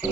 欢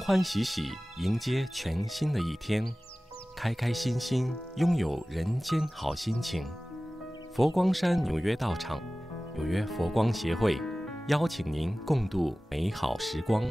欢喜喜迎接全新的一天，开开心心拥有人间好心情。佛光山纽约道场，纽约佛光协会邀请您共度美好时光。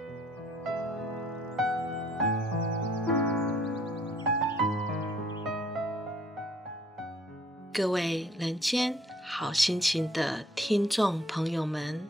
各位人间好心情的听众朋友们，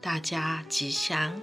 大家吉祥！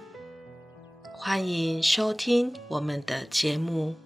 欢迎收听我们的节目，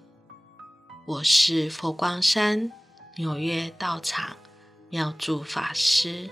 我是佛光山纽约道场妙住法师，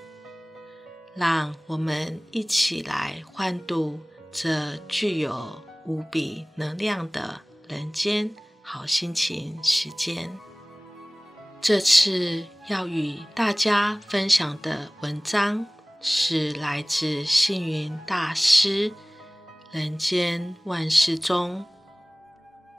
让我们一起来欢度这具有无比能量的人间好心情时间。这次要与大家分享的文章是来自星云大师。人间万事中，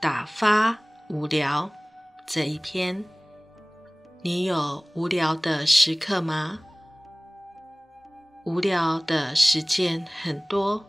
打发无聊这一篇，你有无聊的时刻吗？无聊的时间很多，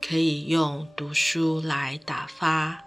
可以用读书来打发。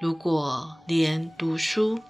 如果连读书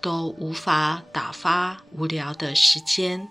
都无法打发无聊的时间，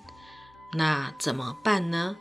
那怎么办呢？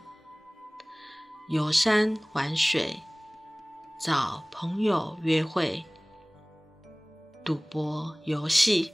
游山玩水，找朋友约会，赌博游戏，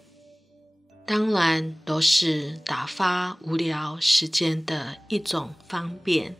当然都是打发无聊时间的一种方便。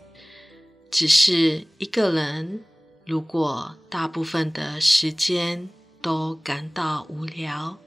只是一个人，如果大部分的时间都感到无聊，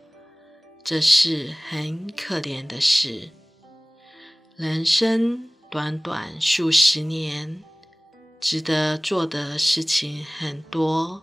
这是很可怜的事。人生短短数十年。值得做的事情很多，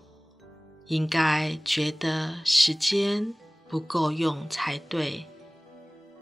应该觉得时间不够用才对，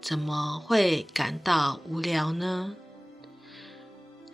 怎么会感到无聊呢？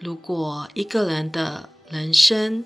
如果一个人的人生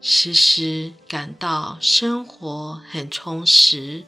时时感到生活很充实，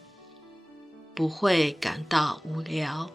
不会感到无聊，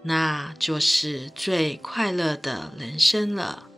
那就是最快乐的人生了。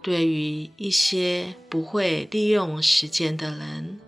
对于一些不会利用时间的人，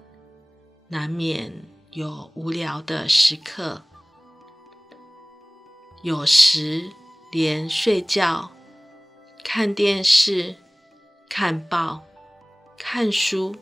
难免有无聊的时刻，有时连睡觉、看电视、看报、看书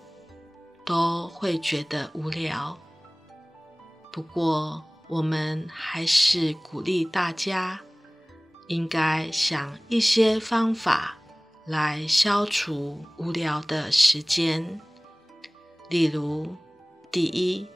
都会觉得无聊。不过，我们还是鼓励大家，应该想一些方法。来消除无聊的时间，例如，第一，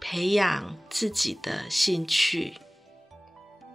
培养自己的兴趣。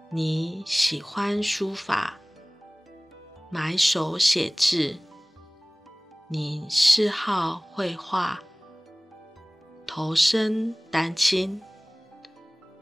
你喜欢书法，买手写字；你嗜好绘画，投身丹青；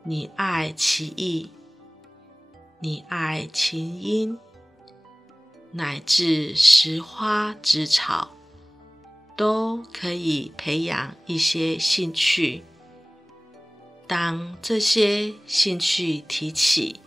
你爱棋艺，你爱琴音。乃至拾花植草，都可以培养一些兴趣。当这些兴趣提起，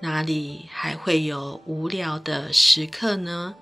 哪里还会有无聊的时刻呢？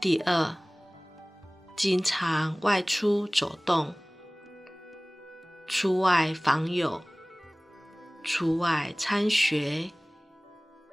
第二，经常外出走动，出外访友，出外参学，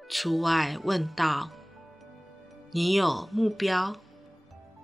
出外问道。你有目标，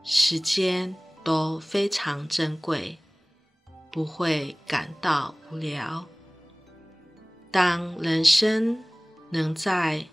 时间都非常珍贵，不会感到无聊。当人生能在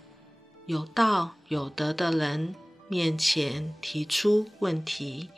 有道有德的人面前提出问题，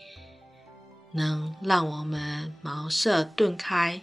能让我们茅塞顿开；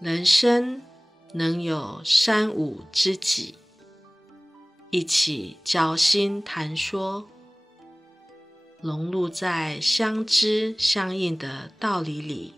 人生能有三五知己。一起交心谈说，融入在相知相应的道理里，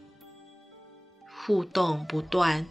互动不断，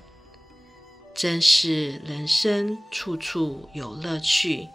真是人生处处有乐趣。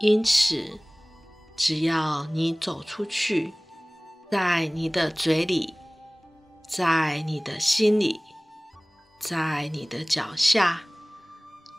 因此，只要你走出去，在你的嘴里，在你的心里，在你的脚下，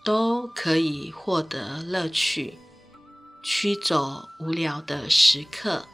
都可以获得乐趣，驱走无聊的时刻。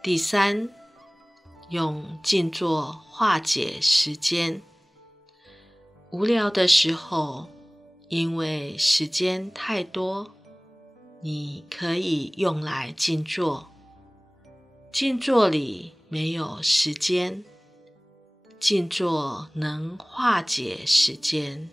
第三，用静坐化解时间。无聊的时候，因为时间太多，你可以用来静坐。静坐里没有时间，静坐能化解时间。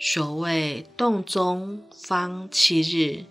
所谓洞中方七日，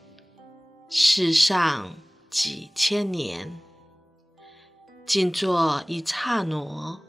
世上几千年。静坐一刹那，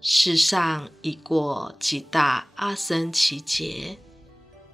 世上已过几大阿僧祇劫。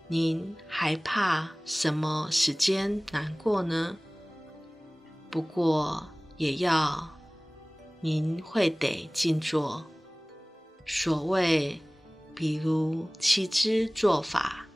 您还怕什么时间难过呢？不过也要您会得静坐。所谓，比如七支做法：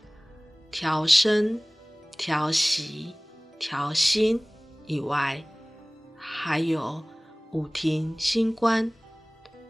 调身、调息、调心以外，还有。五停心观、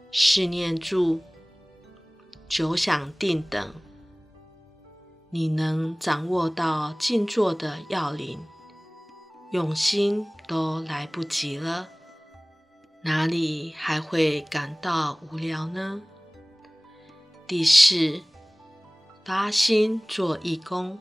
四念住、九想定等，你能掌握到静坐的要领，用心都来不及了，哪里还会感到无聊呢？第四，发心做义工，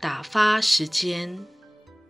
打发时间，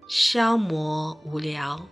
消磨无聊。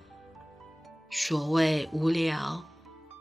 所谓无聊，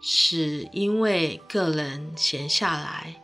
是因为个人闲下来，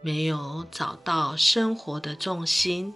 没有找到生活的重心，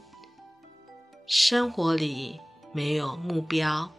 生活里没有目标，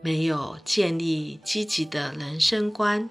没有建立积极的人生观，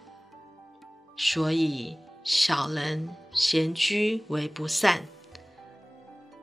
所以小人闲居为不善。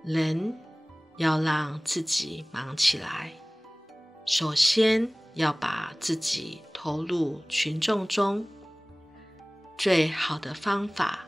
人要让自己忙起来，首先。要把自己投入群众中，最好的方法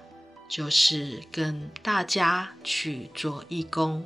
就是跟大家去做义工。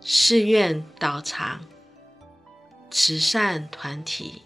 寺院、道场、慈善团体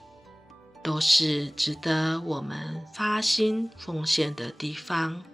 都是值得我们发心奉献的地方。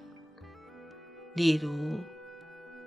例如，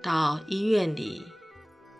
到医院里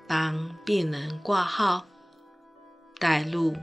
帮病人挂号、带路。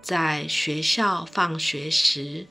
在学校放学时，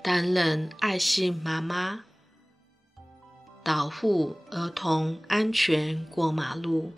担任爱心妈妈，保护儿童安全过马路，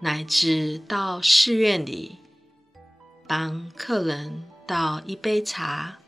乃至到寺院里帮客人倒一杯茶、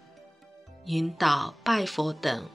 引导拜佛等，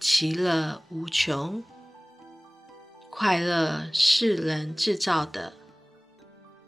其乐无穷。快乐是人制造的。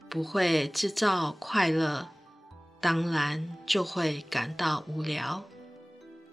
不会制造快乐，当然就会感到无聊。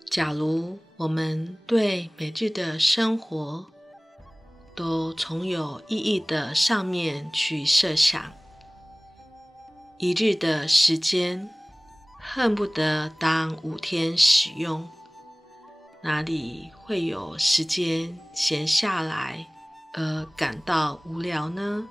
假如我们对每日的生活都从有意义的上面去设想，一日的时间恨不得当五天使用，哪里会有时间闲下来而感到无聊呢？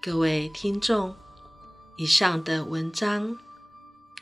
各位听众，以上的文章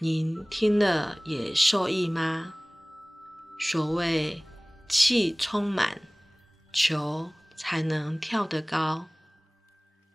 您听了也受益吗？所谓气充满，球才能跳得高；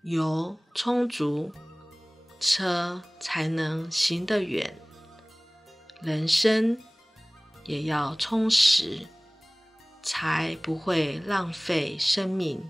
油充足，车才能行得远。人生也要充实，才不会浪费生命。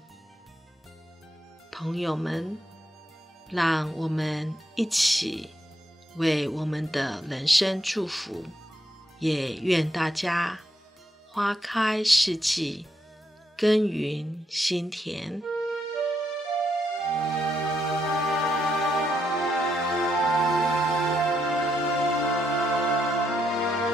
朋友们。让我们一起为我们的人生祝福，也愿大家花开四季，耕耘心田。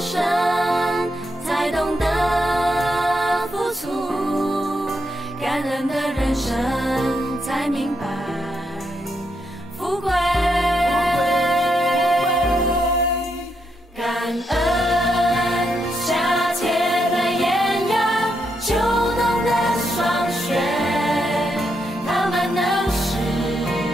深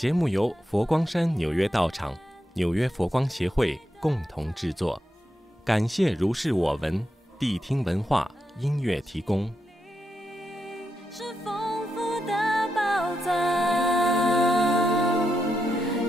节目由佛光山纽约道场、纽约佛光协会共同制作，感谢如是我闻谛听文化音乐提供。是丰富的宝藏，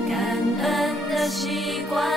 感恩的习惯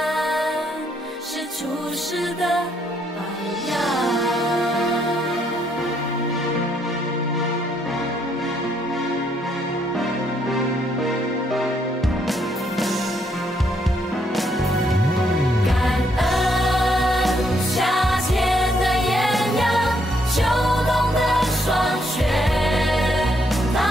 是处世的。